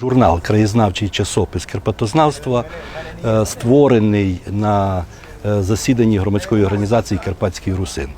Журнал Краєзнавчий часопис Карпатознавства е, створений на е, засіданні громадської організації Карпатський Русин.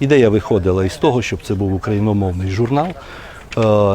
Ідея виходила із того, щоб це був україномовний журнал е,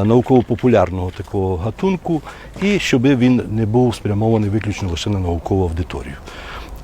науково-популярного такого гатунку, і щоб він не був спрямований виключно лише на наукову аудиторію.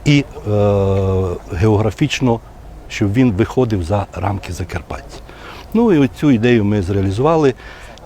І е, географічно, щоб він виходив за рамки Закарпаття. Ну і цю ідею ми зреалізували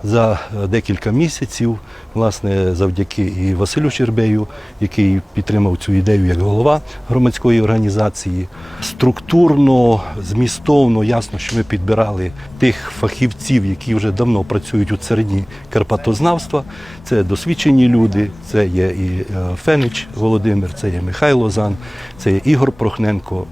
за декілька місяців, власне, завдяки і Василю Щербею, який підтримав цю ідею як голова громадської організації. Структурно, змістовно, ясно, що ми підбирали тих фахівців, які вже давно працюють у царині карпатознавства. Це досвідчені люди, це є і е, Фенич Володимир, це є Михайло Зан, це є Ігор Прохненко,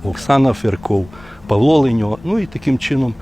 Оксана Ферков, Павло Леньо. Ну і таким чином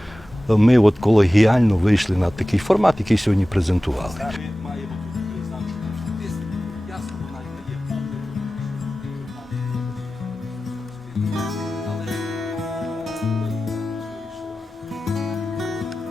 ми от колегіально вийшли на такий формат, який сьогодні презентували.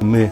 Ми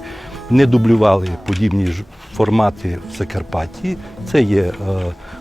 не дублювали подібні формати в Закарпатті. Це є е,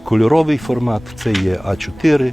кольоровий формат, це є А4.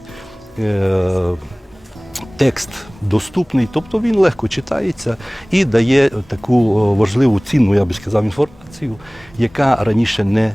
Текст доступний, тобто він легко читається і дає таку е, важливу цінну, я би сказав, інформацію, яка раніше не е,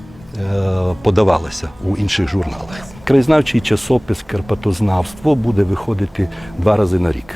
подавалася у інших журналах. Краєзнавчий часопис Карпатознавство буде виходити два рази на рік.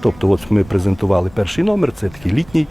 Тобто, от ми презентували перший номер, це такий літній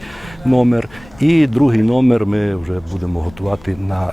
номер, і другий номер ми вже будемо готувати на е,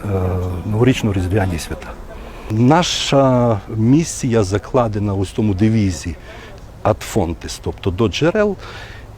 новорічно-різдвяні свята. Наша місія закладена ось тому девізі «Ad fontes», тобто до джерел.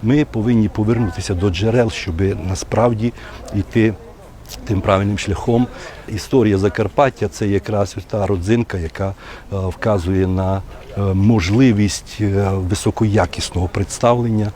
Ми повинні повернутися до джерел, щоб насправді йти тим правильним шляхом. Історія Закарпаття це якраз та родзинка, яка е, вказує на е, можливість е, високоякісного представлення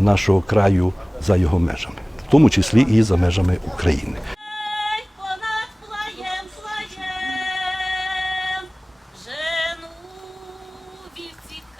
нашого краю за його межами, в тому числі і за межами України.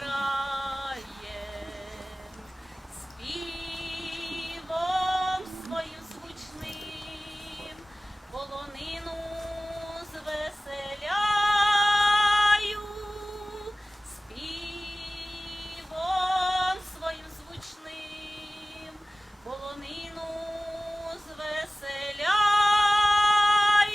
Ра.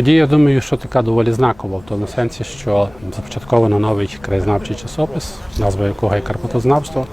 Подія, я думаю, що така доволі знакова в тому сенсі, що започатковано новий краєзнавчий часопис, назва якого є Карпатознавство.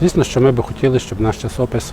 Звісно, що ми би хотіли, щоб наш часопис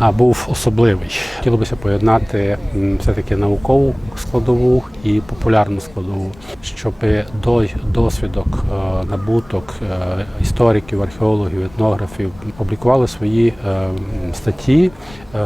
був особливий. Хотілося поєднати все-таки наукову складову і популярну складову, щоб до, досвідок, е, набуток е, істориків, археологів, етнографів публікували свої е, статті,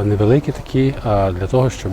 невеликі такі, для того, щоб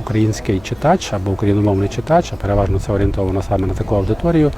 український читач або україномовний читач, а переважно це орієнтовано саме на таку аудиторію,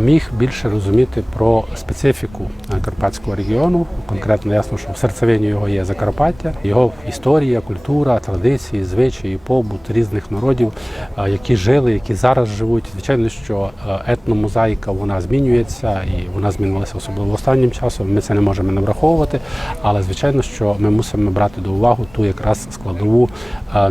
міг більше розуміти про специфіку карпатського регіону. Конкретно ясно, що в серцевині його є Закарпаття, його історія, культура, традиції, звичаї, побут різних народів, е, які жили, які зараз живуть. Звичайно, що е, етномозаїка вона змінюється і вона змінилася особливо останнім часом. Ми це не можемо не враховувати, але звичайно, що ми мусимо брати до уваги ту якраз складову е,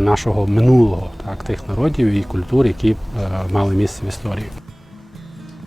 нашого минулого, так тих народів і культур, які мали місце в історії.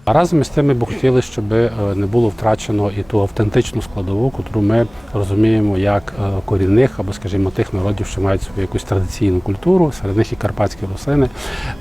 А разом із тим ми б хотіли, щоб е, не було втрачено і ту автентичну складову, яку ми розуміємо як е, корінних або, скажімо, тих народів, що мають свою якусь традиційну культуру, серед них і карпатські русини.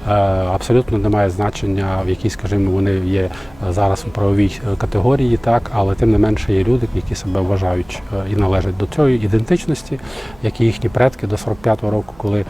Е, Абсолютно немає значення, в якій, скажімо, вони є зараз у правовій категорії, так, але тим не менше є люди, які себе вважають і належать до цієї ідентичності, як і їхні предки до 45-го року, коли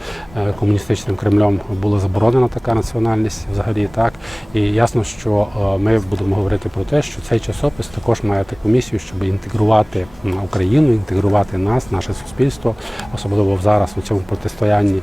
комуністичним Кремлем була заборонена така національність взагалі так. І ясно, що ми будемо говорити про те, що цей часопис також має таку місію, щоб інтегрувати Україну, інтегрувати нас, наше суспільство, особливо зараз у цьому протистоянні,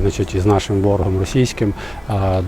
значить, із нашим ворогом російським,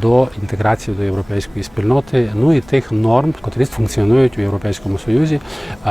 до інтеграції до європейської спільноти, ну і тих норм, котрі функціонують у Європейському Союзі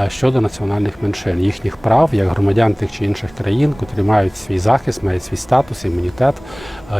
щодо національних меншин, їхніх прав як громадян тих чи інших країн, котрі мають свій захист, мають свій статус, імунітет,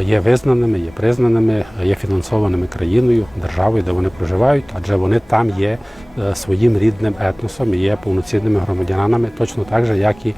є визнаними, є признаними, є фінансованими країною, державою, де вони проживають. Вважають, адже вони там є е, своїм рідним етносом і є повноцінними громадянами, точно так же, як і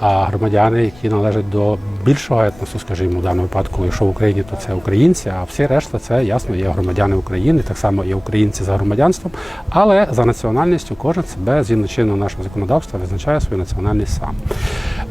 громадяни, які належать до більшого етносу, скажімо, в даному випадку, якщо в Україні, то це українці, а всі решта це ясно є громадяни України, так само є українці за громадянством, але за національністю кожен себе згідно чинного нашого законодавства визначає свою національність сам.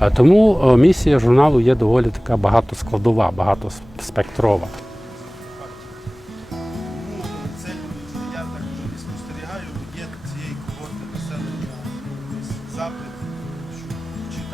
Е, Тому е, місія журналу є доволі така багатоскладова, багатоспектрова.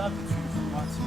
Читати цю інформацію,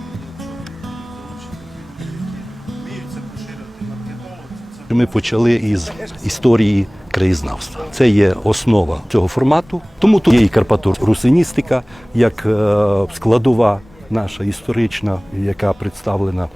вміють це поширити маркетологи. Ми почали із історії краєзнавства. Це є основа цього формату. Тому тут є і карпаторусиністика, як е, складова наша історична, яка представлена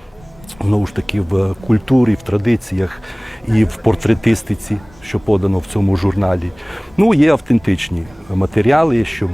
знову ж таки в культурі, в традиціях і в портретистиці, що подано в цьому журналі. Ну, є автентичні матеріали, щоб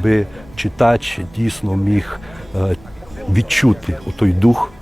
читач дійсно міг е, відчути той дух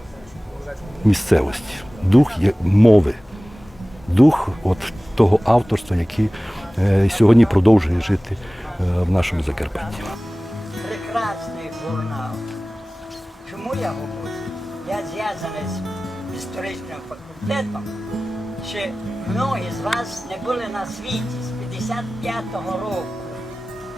місцевості, дух мови дух от того авторства, який е, сьогодні продовжує жити е, в нашому Закарпатті. прекрасний журнал. Чому я говорю? Я зв'язаний з історичним факультетом. Ще многі з вас не були на світі з 55-го року.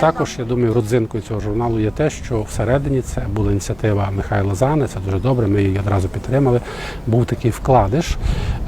Також я думаю, родзинкою цього журналу є те, що всередині це була ініціатива Михайла Зани. Це дуже добре. Ми її одразу підтримали. Був такий вкладиш.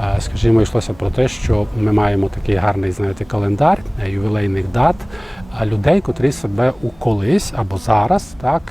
Е, Скажімо, йшлося про те, що ми маємо такий гарний, знаєте, календар е, ювілейних дат людей, котрі себе у колись або зараз так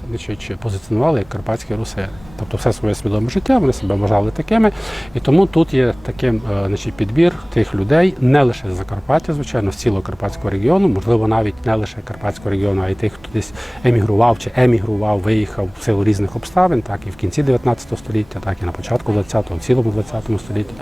чи позиціонували як карпатські русини. Тобто все своє свідоме життя вони себе вважали такими. І тому тут є таким е, значить, підбір тих людей, не лише з Закарпаття, звичайно, з цілого Карпатського регіону, можливо, навіть не лише Карпатського регіону, а й тих, хто десь емігрував чи емігрував, виїхав в силу різних обставин, так і в кінці 19 століття, так і на початку 20-го, в цілому 20 столітті,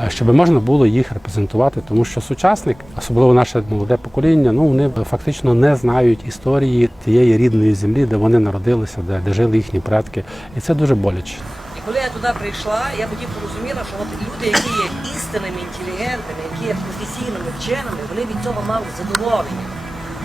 е, щоб можна було їх репрезентувати, тому що сучасник, особливо наше молоде покоління, ну вони фактично не знають історії тієї рідної землі, де вони народилися, де, де жили їхні предки, і це дуже боляче. І коли я туди прийшла, я тоді порозуміла, що от люди, які є істинними інтелігентами, які є професійними вченими, вони від цього мали задоволення.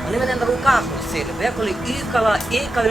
Вони мене на руках носили. Бо я коли ікала, ікала,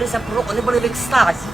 вони, були в екстазі.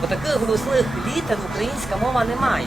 Бо таких голосних літер українська мова не має.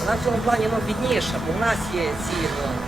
Вона в цьому плані ну, бідніша, бо в нас є ці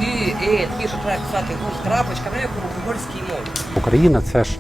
ну, і, і, такі, що треба писати ну, з крапочками, як у угорській мові. Україна це ж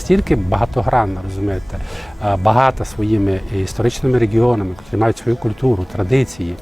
настільки багатогранна, розумієте, е, багата своїми історичними регіонами, які мають свою культуру, традиції,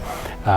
е,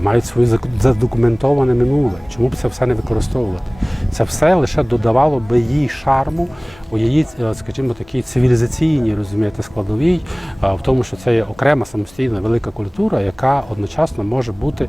мають своє задокументоване минуле. Чому б це все не використовувати? Це все лише додавало би їй шарму у її, е, скажімо, такій цивілізаційній, розумієте, складовій, в тому, що це є окрема самостійна велика культура, яка одночасно може бути,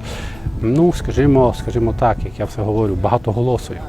ну скажімо, скажімо так, як я все говорю, багатоголосою.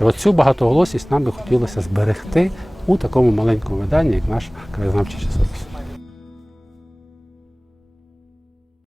І оцю багатоголосість нам би хотілося зберегти у такому маленькому виданні, як наш краєзнавчий часопис.